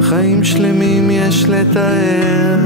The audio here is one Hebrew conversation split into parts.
חיים שלמים יש לתאר,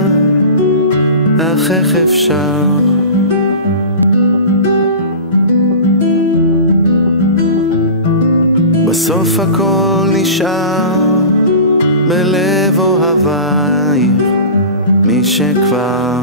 אך איך אפשר? בסוף הכל נשאר בלב אוהבייך, מי שכבר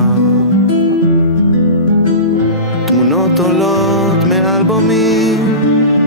תמונות עולות מאלבומים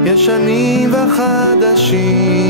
ישנים וחדשים.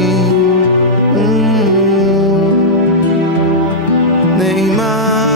נעימה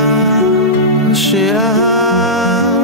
שההר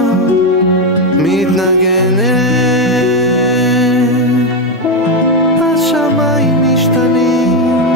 מתנגנת, השמיים משתנים,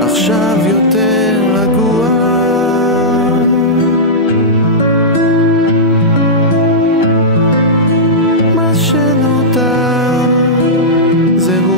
עכשיו יותר זהו.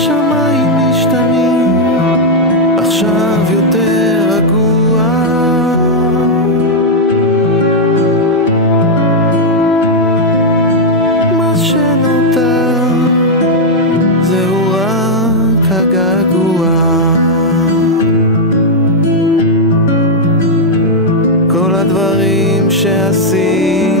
הדברים שעשית,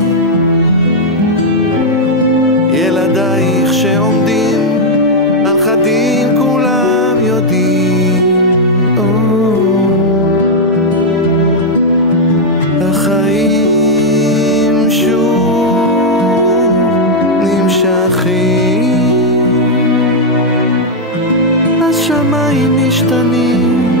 השמיים משתנים,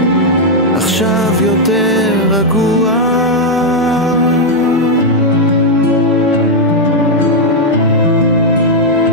עכשיו יותר רגוע.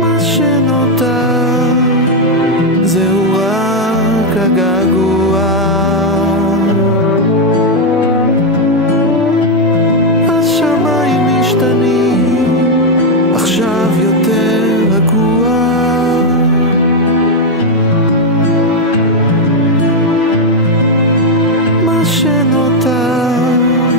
מה שנותר זהו רק הגעגוע.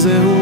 מה שנותר זהו